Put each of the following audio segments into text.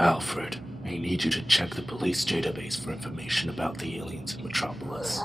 Alfred, I need you to check the police database for information about the aliens in Metropolis.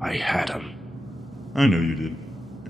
I had him. I know you did.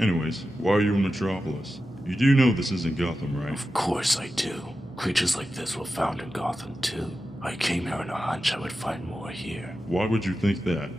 Anyways, why are you in Metropolis? You do know this isn't Gotham, right? Of course I do. Creatures like this were found in Gotham too. I came here on a hunch I would find more here. Why would you think that?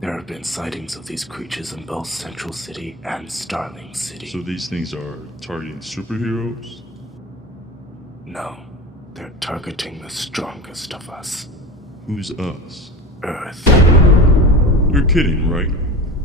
There have been sightings of these creatures in both Central City and Starling City. So these things are targeting superheroes? no, they're targeting the strongest of us Who's us? Earth. You're kidding, right?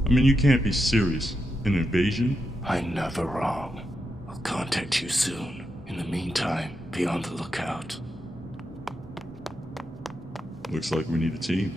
I mean, you can't be serious. An invasion? I'm never wrong. I'll contact you soon. In the meantime, be on the lookout. Looks like we need a team.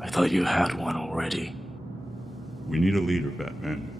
I thought you had one already. We need a leader, Batman.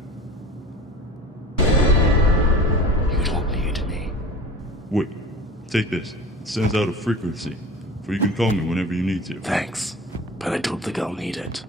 You don't need me. Wait, take this. It sends out a frequency, so you can call me whenever you need to. Thanks, but I don't think I'll need it.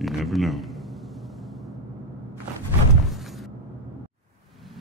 You never know.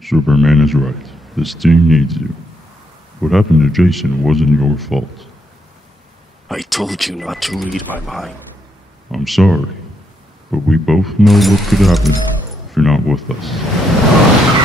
Superman is right. This team needs you. What happened to Jason wasn't your fault. I told you not to read my mind. I'm sorry, but we both know what could happen if you're not with us.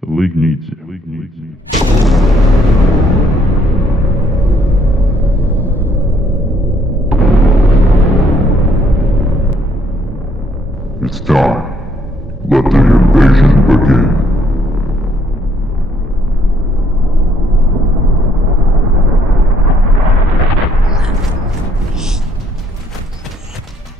The league needs you. The league needs.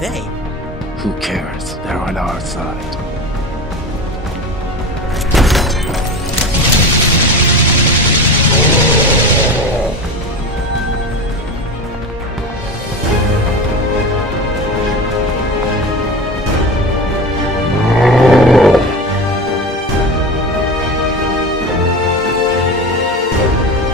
They? Who cares? They're on our side.